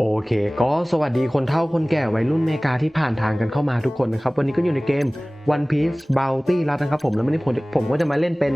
โอเค ก็สวัสดีคนเฒ่าคนแก่วัยรุ่นเมกาที่ผ่านทางกันเข้ามาทุกคนนะครับ วันนี้ก็อยู่ในเกม One Piece Bounty รัดนะครับผมแล้ววันนี้ผมผมก็จะมาเล่นเป็น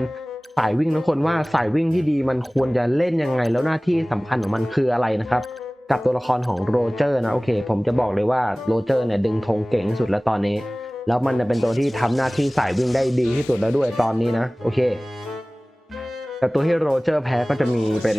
สายวิ่งทุกคนว่าสายวิ่งที่ดีมันควรจะเล่นยังไง แล้วหน้าที่สำคัญของมันคืออะไรนะครับ กับตัวละครของโรเจอร์นะโอเค ผมจะบอกเลยว่าโรเจอร์เนี่ยดึงธงเก่งที่สุดแล้วตอนนี้ แล้วมันจะเป็นตัวที่ทำหน้าที่สายวิ่งได้ดีที่สุดแล้วด้วยตอนนี้นะโอเค แต่ตัวที่โรเจอร์แพ้ก็จะมีเป็น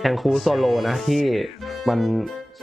แทงคูโซโลนะที่ มัน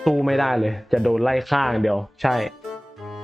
สู้ไม่ได้เลย จะโดนไล่ฆ่าอย่างเดียวใช่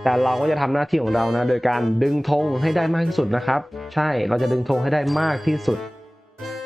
แต่เราก็จะทำหน้าที่ของเรานะ โดยการดึงธงให้ได้มากที่สุดนะครับ ใช่เราจะดึงธงให้ได้มากที่สุด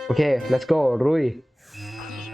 โอเค let's go รุย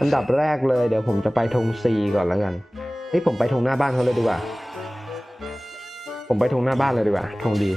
อันดับแรกเลยเดี๋ยวผมจะไปธง C ก่อนแล้วกันเฮ้ยผมไปธงหน้าบ้านเขาเลยดีกว่า ผมไปธงหน้าบ้านเลยดีกว่าธงดี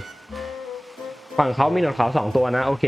ฝั่งเขามีหนวดขาวสองตัวนะ โอเค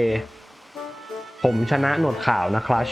ผมชนะหนวดขาวนะคลัช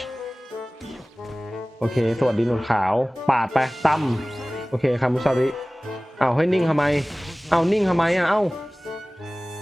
อเค สวัสดีหนวดขาว ปาดไปตั้มโอเคคามุซาริเอาให้นิ่งทำไม เอานิ่งทำไมอะ เอ้า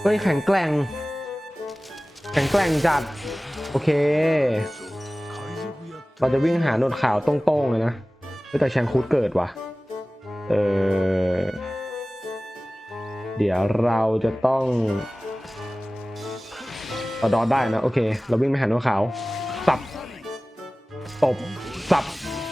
เฮ้ยแข็งแกร่ง แข็งแกร่งจัด โอเค เราจะวิ่งหาหนวดขาวตรงๆเลยนะแต่แชงคูดเกิดว่ะ เออ เดี๋ยวเราจะต้องเราดอดได้นะ โอเค เราวิ่งไปหาหนวดขาว สับ ตบ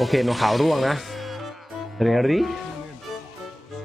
อเคหนวดขาวร่วงนะเรริ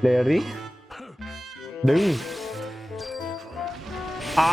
เรริดึงอ่า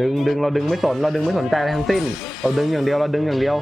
ดึงดึงเราดึงไม่สนเราดึงไม่สนใจอะไรทั้งสิ้น เราดึงอย่างเดียวเราดึงอย่างเดียว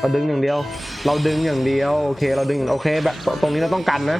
เราดึงอย่างเดียว เราดึงอย่างเดียวโอเคเราดึงโอเคแบบตรงนี้เราต้องกันนะ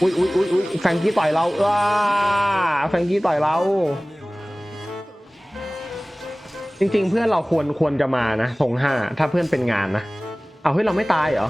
อุ้ยอุ้ยอุ้ยอุ้ยแฟงกี้ต่อยเราอ้าแฟงกี้ต่อยเรา จริงๆ เพื่อนเราควรควรจะมานะธงห้าถ้าเพื่อนเป็นงานนะ เอาเฮ้ยเราไม่ตายเหรอ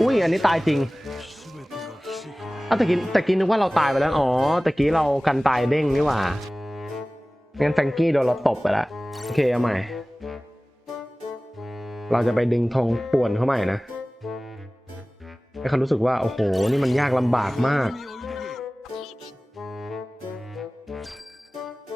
อุ้ยอันนี้ตายจริงอ้าวตะกี้ตะกี้นึกว่าเราตายไปแล้ว อ๋อตะกี้เรากันตายเด้งนี่หว่างั้นแฟงกี้โดนเราตบไปแล้วโอเคเอาใหม่ เราจะไปดึงธงป่วนเข้าใหม่นะให้เขารู้สึกว่า โอ้โห นี่มันยากลำบากมาก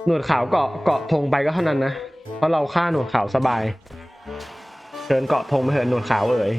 หนวดขาวเกาะเกาะธงไปก็เท่านั้นนะ เพราะเราฆ่าหนวดขาวสบายเชิญเกาะธงไปเถิดหนวดขาวเอ๋ย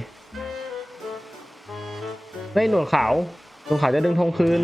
ไม่หนวดขาวหนวดขาวจะดึงธงคืน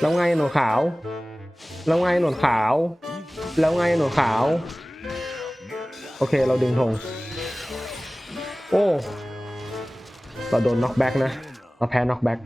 แล้วไงหนวดขาว แล้วไงหนวดขาว แล้วไงหนวดขาว โอเคเราดึงธง โอ้เราโดนน็อกแบ็กนะเราแพ้น็อกแบ็ก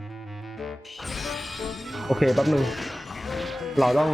โอเคแป๊บนึง เราต้อง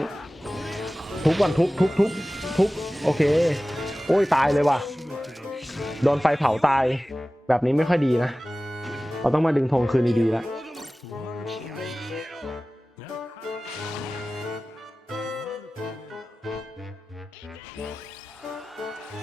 ทุบก่อนทุบทุบทุบทุบ โอเค โอ้ยตายเลยว่ะ โดนไฟเผาตาย แบบนี้ไม่ค่อยดีนะ เราต้องมาดึงธงคืนดีๆแล้ว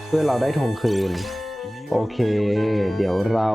เพื่อเราได้ธงคืน โอเค เดี๋ยวเรา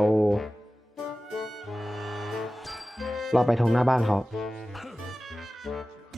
เราไปธงหน้าบ้านเขา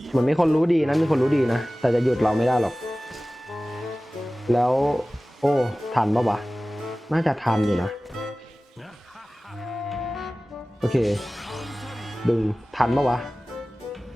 เหมือนมีคนรู้ดีนะมีคนรู้ดีนะ แต่จะหยุดเราไม่ได้หรอก แล้ว โอ้ทันปะวะน่าจะทันอยู่นะ โอเค ดึงทันปะวะ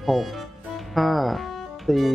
หกห้าสี่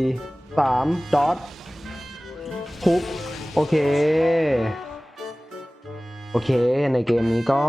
สามดอททุบโอเค โอเค ในเกมนี้ก็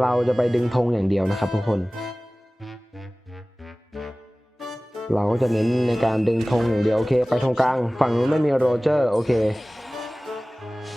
เราจะไปดึงธงอย่างเดียวนะครับทุกคน เราก็จะเน้นในการดึงธงอย่างเดียวโอเค ไปธงกลาง ฝั่งนู้นไม่มีโรเจอร์ โอเค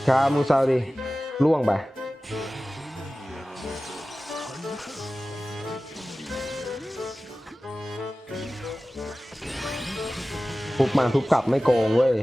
คามูซาดิล่วงไปทุบมาทุบกลับไม่โกงเว้ย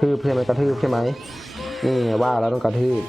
ทืบใช่ไหมกระทืบใช่ไหมนี่ว่าแล้วต้องกระทืบ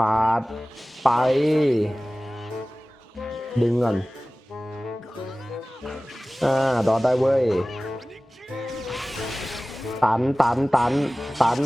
ปาดไป ดึงก่อน อ่า ดอดได้เว้ย ตัน ตัน ตัน ตัน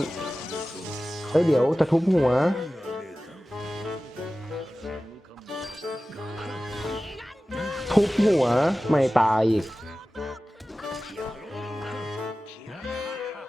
เฮ้ย เดี๋ยวจะทุบหัว ทุบหัว ไม่ตายอีก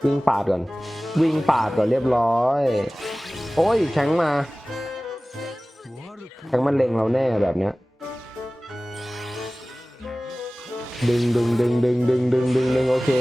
วิ่งปาดก่อน วิ่งปาดก่อนเรียบร้อย โอ้ยแข็งมาแข็งมันเล็งเราแน่แบบเนี้ย ดึงดึงดึงดึงดึงดึงดึงดึงโอเค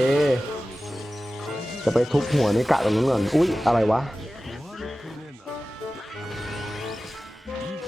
จะไปทุบหัวนี่กะตรงนู้นก่อนอุ้ยอะไรวะ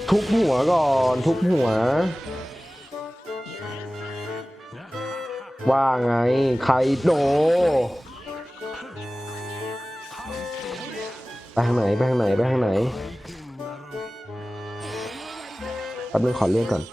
ทุบหัวก่อน ทุบหัว ว่าไง ใครโด ไปทางไหนไปทางไหนไปทางไหนแป๊บนึงขอเรียกก่อน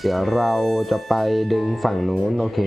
เดี๋ยวเราจะไปดึงฝั่งนู้นโอเค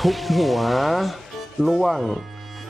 ทุบหัวล่วง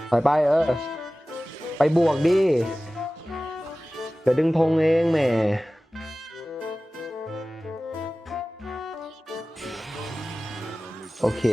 ไปไปเออ ไปบวกดิ เดี๋ยวดึงธงเองแหม โอเค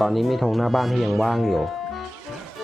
ตอนนี้มีธงหน้าบ้านที่ยังว่างอยู่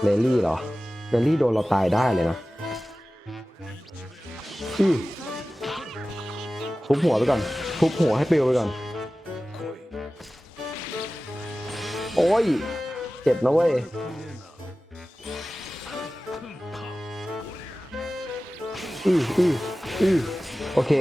เลลี่เหรอเลลี่โดนเราตายได้เลยนะอือทุบหัวไปก่อนทุบหัวให้เปลวไปก่อน โอ้ย เจ็บนะเว้ยอืออืออือโอเค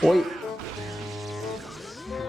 โอ้ย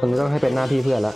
คนนี้ต้องให้เป็นหน้าที่เพื่อนแล้ว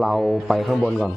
เราไปข้างบนก่อน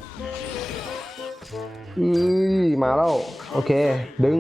อือมาแล้ว โอเค ดึง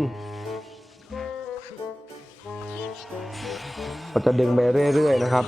เราจะดึงไปเรื่อยๆนะครับ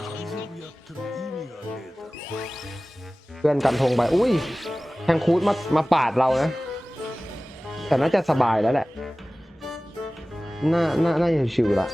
เพื่อนกันธงไป อุ้ยแทงคูดมามาปาดเรานะ แต่น่าจะสบายแล้วแหละ น่า น่า น่าจะชิวละ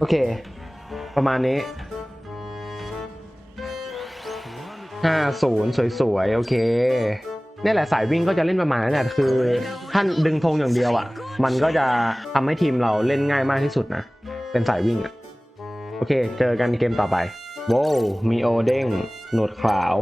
โอเค ประมาณนี้ห้าศูนย์สวยๆ โอเคนี่แหละสายวิ่งก็จะเล่นประมาณนั้นแหละคือท่านดึงธงอย่างเดียวอะ มันก็จะทำให้ทีมเราเล่นง่ายมากที่สุดนะ เป็นสายวิ่งอะ โอเค เจอกันเกมต่อไปโว้มีโอเด้งหนวดขาว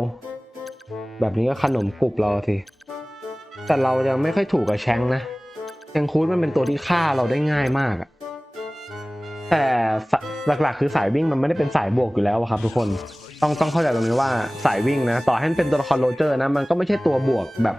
แบบนี้ก็ขนมกรุบเราสิแต่เราจะไม่ค่อยถูกกับแชงนะแชงคูดมันเป็นตัวที่ฆ่าเราได้ง่ายมากอะ แต่หลักๆ คือสายวิ่งมันไม่ได้เป็นสายบวกอยู่แล้วอะครับ ทุกคนต้องต้องเข้าใจตรงนี้ว่าสายวิ่งนะ ต่อให้มันเป็นตัวละครโรเจอร์นะมันก็ไม่ใช่ตัวบวกแบบ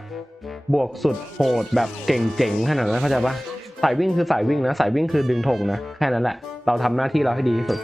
บวกสุดโหดแบบเก่งๆขนาดนั้นเข้าใจปะสายวิ่งคือสายวิ่งนะสายวิ่งคือดึงธงนะแค่นั้นแหละ เราทำหน้าที่เราให้ดีที่สุด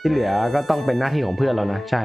ที่เหลือก็ต้องเป็นหน้าที่ของเพื่อนเรานะ ใช่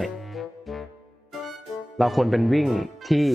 เราควรเป็นวิ่งที่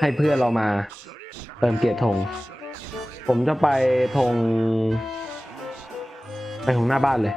ให้เพื่อนเรามาเติมเกียรติธงผมจะไปธงไปธงหน้าบ้านเลย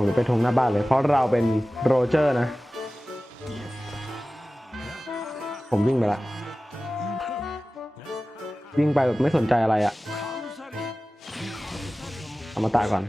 ผมจะไปธงหน้าบ้านเลย เพราะเราเป็นโรเจอร์นะ ผมวิ่งไปละ วิ่งไปแบบไม่สนใจอะไรอะเอามาตาก่อน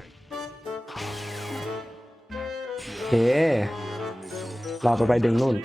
โอเคเราไปไปดึงนู่น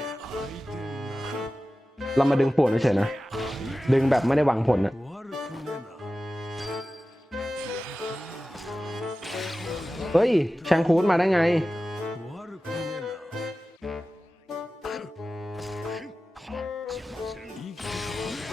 เรามาดึงปวดเฉยนะ ดึงแบบไม่ได้หวังผลนะ เฮ้ย แชงคูดมาได้ไง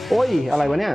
โอ้ย อะไรวะเนี่ย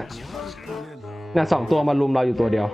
เนี่ยสองตัวมาลุมเราอยู่ตัวเดียว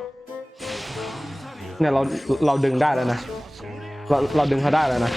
เนี่ยเราเราดึงได้แล้วนะ เราเราดึงเขาได้แล้วนะ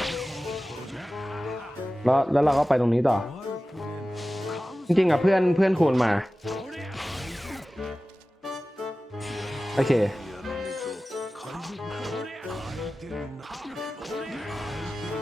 แล้วแล้วเราก็ไปตรงนี้ต่อ จริงๆอะเพื่อนเพื่อนควรมา โอเค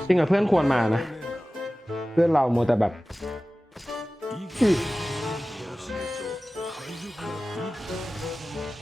จริงอะเพื่อนควรมานะ เพื่อนเราโมวแต่แบบอื้อ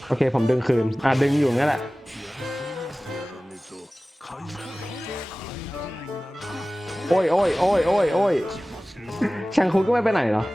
โอเคผมดึงคืน อะดึงอยู่งั้นแหละโอ้ยโอ้ยโอ้ยโอ้ยโอ้ยแชงคูก็ไม่ไปไหนเนาะ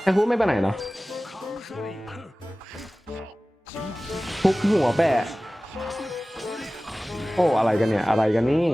แชงคูไม่ไปไหนเนาะทุบหัวแปะ โอ้อะไรกันเนี่ย อะไรกันนี่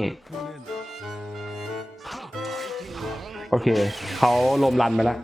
โอเค เขาลมรันไปแล้ว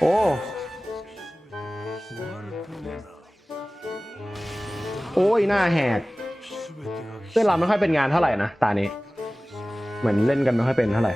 โอ้โอ้ยหน้าแหกเพื่อนเราไม่ค่อยเป็นงานเท่าไหร่นะตานี้ เหมือนเล่นกันไม่ค่อยเป็นเท่าไหร่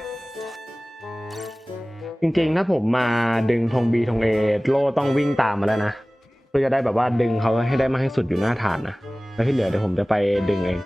จริงๆถ้าผมมาดึงธงบีธงเอโลต้องวิ่งตามมาแล้วนะเพื่อจะได้แบบว่าดึงเขาให้ได้มากที่สุดอยู่หน้าฐานนะ แล้วที่เหลือเดี๋ยวผมจะไปดึงเอง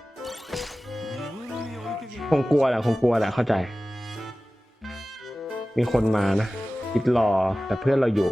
คงกลัวแหละคงกลัวแหละเข้าใจ มีคนมานะคิดรอแต่เพื่อนเราอยู่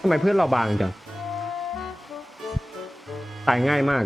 ทำไมเพื่อนเราบางจังตายง่ายมาก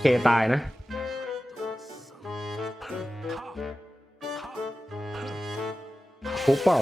เคตายนะปุ๊บเปล่า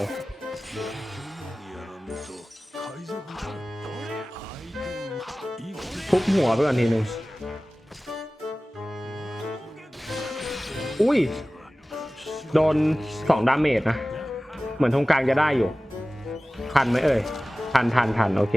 หัวไปก่อนทีหนึ่งอุ้ย โดนสองดาเมจนะ เหมือนทงกลางจะได้อยู่ ทันไหมเอ่ย ทันทันทันโอเค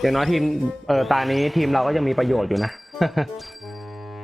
อย่างน้อยทีม เออตานี้ทีมเราก็ยังมีประโยชน์อยู่นะ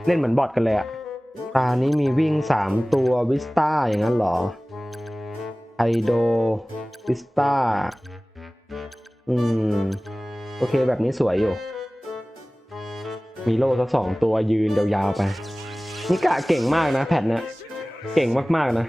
เล่นเหมือนบอทกันเลยอะตานี้มีวิ่งสามตัววิสตาอย่างนั้นเหรอไฮโดวิสตาอืม โอเคแบบนี้สวยอยู่ มีโล่สักสองตัวยืนยาวๆไป นิกะเก่งมากนะ แพทเนี่ยเก่งมากๆนะ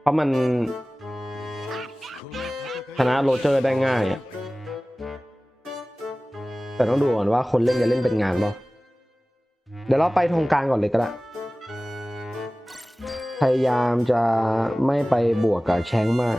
เพราะมันชนะโรเจอร์ได้ง่ายอะแต่ต้องดูก่อนว่าคนเล่นจะเล่นเป็นงานเปล่าเดี๋ยวเราไปทงกลางก่อนเลยก็ได้พยายามจะไม่ไปบวกกับแชงมาก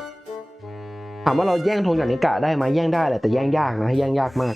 ถามว่าเราแย่งธงจากนิกะได้ไหมแย่งได้แหละแต่แย่งยากนะแย่งยากมาก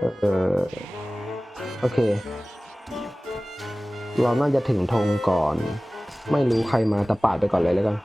เออโอเค เราน่าจะถึงธงก่อน ไม่รู้ใครมาแต่ปาดไปก่อนเลยแล้วกัน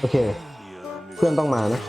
โอเค เพื่อนต้องมานะ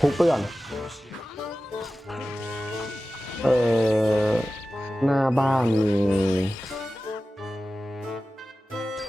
พุกไปก่อนเออหน้าบ้านมี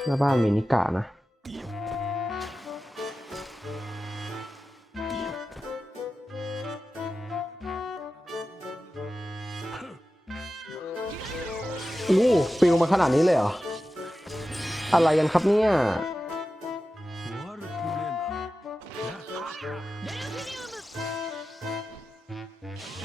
หน้าบ้านมีนิกะนะ อู้ฟิลมาขนาดนี้เลยเหรอ อะไรกันครับเนี่ย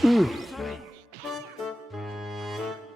อืม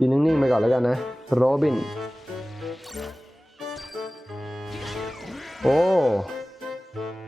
ยืนนิ่งๆไปก่อนแล้วกันนะ โรบิน โอ้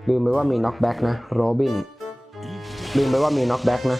ลืมไปว่ามีน็อกแบ็กนะ โรบิน ลืมไปว่ามีน็อกแบ็กนะ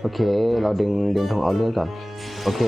โอเค เราดึงดึงธงเอาเลือดก่อน โอเค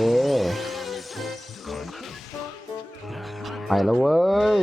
ไปแล้วเว้ย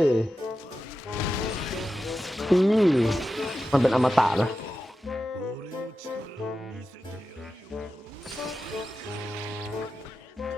อือมันเป็นอมตะนะ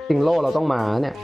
จริงโล่เราต้องมาเนี่ย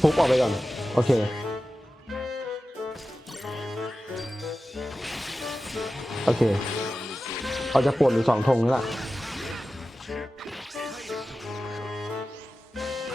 ทุบออกไปก่อน โอเค โอเคเราจะปวดอยู่สองธงนี่แหละ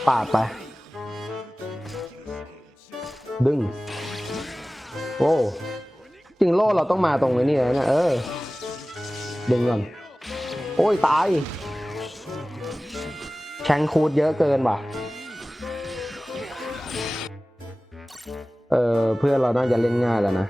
ปาดไป ดึง โอ้จริงโล่เราต้องมาตรงนี้นะเนี่ยเออ ดึงก่อน โอ้ย ตาย แชงคูดเยอะเกินว่ะ เออ เพื่อนเราน่าจะเล่นง่ายแล้วนะ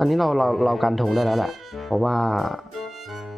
อันนี้เราเราเรากันธงได้แล้วแหละ เพราะว่า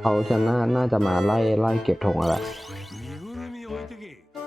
เขาจะน่าน่าจะมาไล่ไล่เก็บธงแล้วแหละ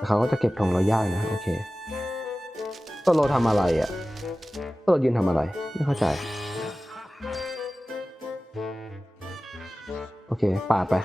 เขาก็จะเก็บธงเรายากนะโอเคตัวโลทำอะไรอะ่ะตัวโลยืนทำอะไร ไม่เข้าใจ โอเคปาดไป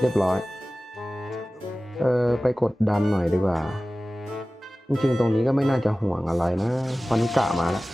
เรียบร้อย เออไปกดดันหน่อยดีกว่า จริงๆตรงนี้ก็ไม่น่าจะห่วงอะไรนะฟันกะมาแล้ว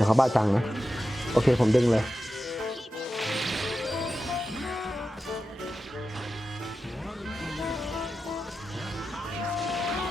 ดี๋ยวเขาบ้าจังนะ โอเคผมดึงเลย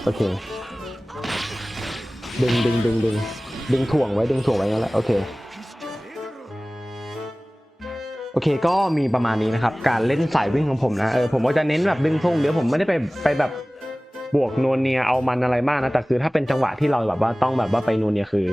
โอเค ดึงดึงดึงดึงดึงถ่วงไว้ดึงถ่วงไว้นั่นแหละโอเคโอเคก็มีประมาณนี้นะครับ การเล่นสายวิ่งของผมนะเออผมก็จะเน้นแบบดึงทงเดี๋ยวผมไม่ได้ไปไปแบบบวกนวเนียเอามันอะไรมากนะแต่คือถ้าเป็นจังหวะที่เราแบบว่าต้องแบบว่าไปนวเนียคือ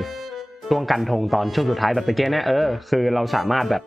ช่วงกันธงตอนช่วงสุดท้ายแบบตะเกียเนี่ยเออคือเราสามารถแบบ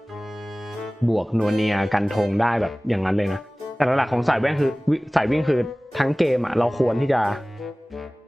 บวกนวลเนียกันธงได้แบบอย่างนั้นเลยนะแต่หลักของสายวิ่งคือสายวิ่งคือทั้งเกมอะเราควรที่จะ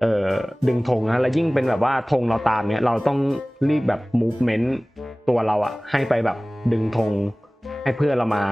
เอ่อดึงธงนะแล้วยิ่งเป็นแบบว่าธงเราตามเนี้ยเราต้องรีบแบบ movement ตัวเราอะให้ไปแบบดึงธงให้เพื่อนเรามา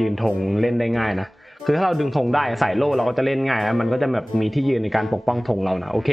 ยืนธงเล่นได้ง่ายนะคือถ้าเราดึงธงได้ใส่โล่เราก็จะเล่นง่ายมันก็จะแบบมีที่ยืนในการปกป้องธงเรานะโอเค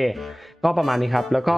ก็ประมาณนี้ครับ แล้วก็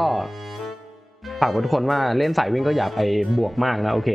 ฝากไว้ทุกคนว่าเล่นสายวิ่งก็อย่าไปบวกมากนะโอเค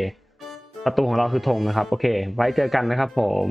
ประตูของเราคือธงนะครับ โอเค ไว้เจอกันนะครับผม